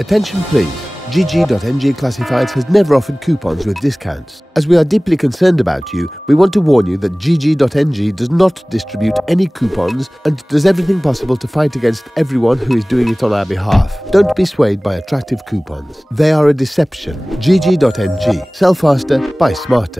Attention please. Jiji.ng Classifieds has never offered coupons with discounts. As we are deeply concerned about you, we want to warn you that Jiji.ng does not distribute any coupons and does everything possible to fight against everyone who is doing it on our behalf. Don't be swayed by attractive coupons. They are a deception. Jiji.ng. Sell faster, buy smarter.